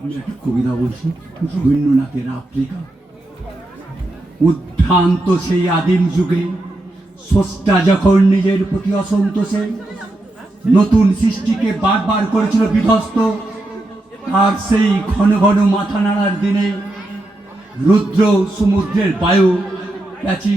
আমি একটা কবিতা বলছি রবীন্দ্রনাথের আফ্রিকা উদ্ভ্রান্ত সেই আদিম যুগে, স্রষ্টা যখন নিজের প্রতি অসন্তোষে, নতুন সৃষ্টিকে বারবার করেছিল বিধ্বস্ত, আর সেই ঘন ঘন মাথা নাড়ার দিনে রুদ্র সমুদ্রের বায়ু প্যাচি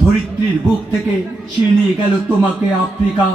ধরিত্রীর বুক থেকে ছিনিয়ে গেল তোমাকে আফ্রিকা।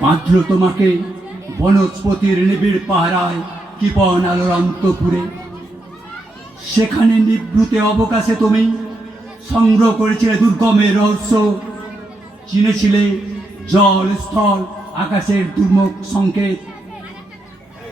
মাত্র তোমাকে বনস্পতির নিবিড় পাহারায় কিপন আলোর অন্তপুরে সেখানে নিভৃতে অবকাশে তুমি সংগ্রহ করেছিলে দুর্গমের রহস্য। চিনেছিলে জল, স্থল, আকাশের দুর্মুখ সংকেত।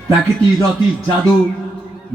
প্রাকৃতিক রতির জাদু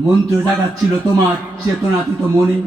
মন্ত্র জাগাচ্ছিল তোমার চেতনাতীত মনে।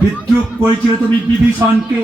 বিদ্রুপ করেছিল তুমি বিভীষণকে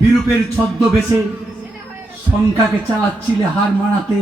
বিরূপের ছদ্মবেশে। সংখ্যাকে চালাচ্ছিলে হার মানাতে।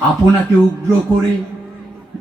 আপনাকে উগ্র করে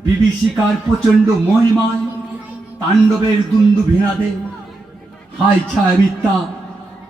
বিভীষিকার প্রচণ্ড মহিমায় তাণ্ডবের দুন্দু ভিনাদে হাই ছায় মিথ্যা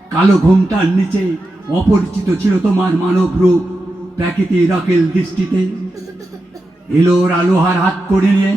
কালো ঘুমটার নিচে অপরিচিত ছিল তোমার মানব রূপ প্রাকৃতিক রকেল দৃষ্টিতে। এলোর আলোহার হাত করে নিয়ে,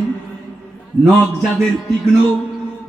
নখ যাদের তীক্ষ্ণ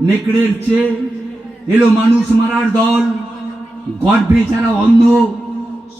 নেকড়ের চেয়ে। এলো মানুষ মারার দল, গর্ভে যারা অন্ধ,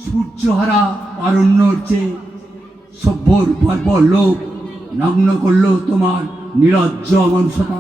সূর্যহারা অরণ্যর চেয়ে। সভ্যর বর্বর লোক নগ্ন করল তোমার নিরজ্জ মনুষতা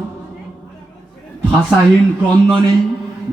ভাষাহীন ক্রন্দনে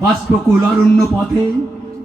বাষ্পকুল অরণ্য পথে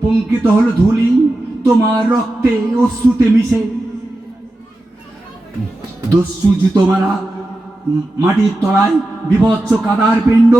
পঙ্কিত হলো ধুলি, তোমার রক্তে অশ্রুতে মিশে। দস্যু জুতো মারা মাটির তলায় বিভৎস কাদার পিণ্ড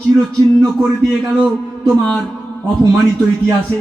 চিরচিহ্ন করে দিয়ে গেল তোমার অপমানিত ইতিহাসে।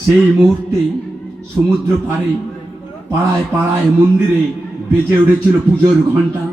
সেই মুহূর্তে সমুদ্র পারে পাড়ায় পাড়ায় মন্দিরে বেজে উঠেছিল পুজোর ঘণ্টা।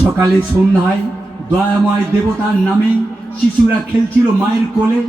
সকালে সন্ধ্যায় দয়াময় দেবতার নামে শিশুরা খেলছিল মায়ের কোলে।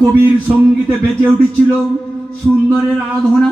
কবির সঙ্গীতে বেজে উঠেছিল সুন্দরের আরাধনা।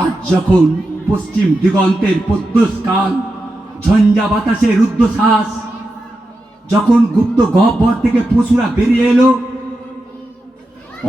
আজ যখন পশ্চিম দিগন্তের প্রদ্যোষকাল ঝঞ্ঝা বাতাসে রুদ্ধশ্বাস, যখন গুপ্ত গহ্বর থেকে পশুরা বেরিয়ে এলো,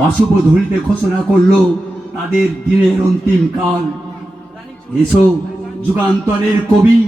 অশুভ ধ্বনিতে ঘোষণা করল তাদের দিনের অন্তিম কাল। এসো, যুগান্তরের কবি,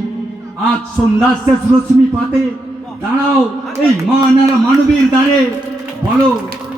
আজ সন্ধ্যার শেষ রশ্মি পাতে, দাঁড়াও এই মানারা মানবীর দ্বারে। বলো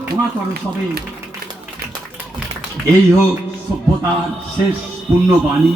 ক্ষমা করো সবে। এই হোক সভ্যতার শেষ পূর্ণবাণী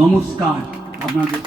নমস্কার, আপনাদের